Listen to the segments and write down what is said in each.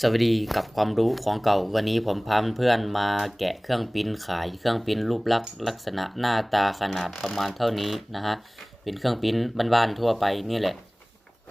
สวัสดีกับความรู้ของเก่าวันนี้ผมพาเพื่อนมาแกะเครื่องปิ้นขายเครื่องปิ้นรูปลักษณ์ลักษณะหน้าตาขนาดประมาณเท่านี้นะฮะเป็นเครื่องปิ้นบ้านๆทั่วไปนี่แหละ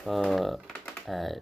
ก็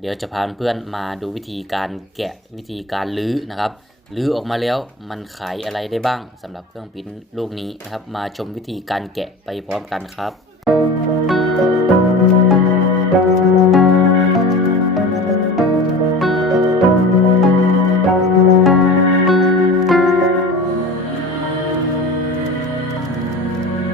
เดี๋ยวจะพาเพื่อนมาดูวิธีการแกะวิธีการลื้อนะครับลื้อออกมาแล้วมันขายอะไรได้บ้างสำหรับเครื่องปิ้นลูกนี้นะครับมาชมวิธีการแกะไปพร้อมกันครับ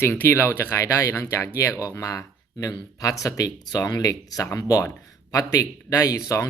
สิ่งที่เราจะขายได้หลังจากแยกออกมา 1. พลาสติก 2. เหล็ก 3. บอร์ดพลาสติกได้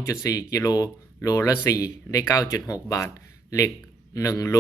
2.4 กิโลโลละ 4 ได้ 9.6 บาท เหล็ก 1 โล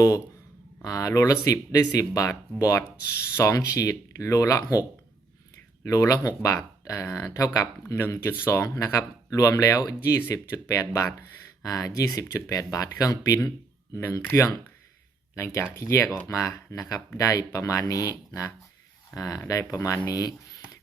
อ่าโลละ 10 ได้ 10 บาท บอร์ด 2 ขีด โลละ 6 โลละ 6 บาทอ่าเท่ากับ 1.2 นะครับ รวมแล้ว 20.8 บาทอ่า20.8 บาท เครื่องปิ้น1เครื่อง หลังจากที่แยกออกมานะครับ ได้ประมาณนี้นะ อ่าได้ประมาณนี้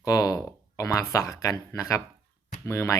ก็เอามาฝากกันนะครับ มือใหม่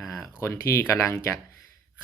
อ่าคนที่กำลังจะ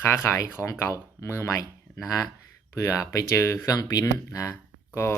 ค้าขายของเก่ามือใหม่นะฮะเผื่อไปเจอเครื่องปิ้นนะก็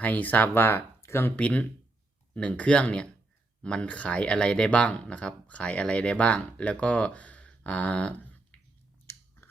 ให้ทราบว่าเครื่องปิ้นหนึ่งเครื่องเนี่ยมันขายอะไรได้บ้างนะครับ ขายอะไรได้บ้าง แล้วก็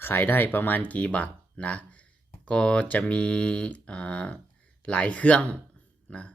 ขายได้ประมาณกี่บาทนะก็จะมีหลายเครื่องนะ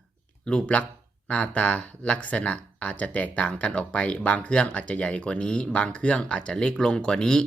รูปลักษณ์หน้าตาลักษณะอาจจะแตกต่างกันออกไป บางเครื่องอาจจะใหญ่กว่านี้ บางเครื่องอาจจะเล็กลงกว่านี้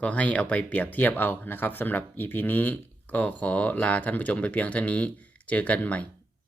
ก็ให้เอาไปเปรียบเทียบเอานะครับสำหรับ EP นี้ก็ขอลาท่านผู้ชมไปเพียงเท่านี้ เจอกันใหม่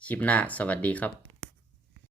คลิปหน้าสวัสดีครับ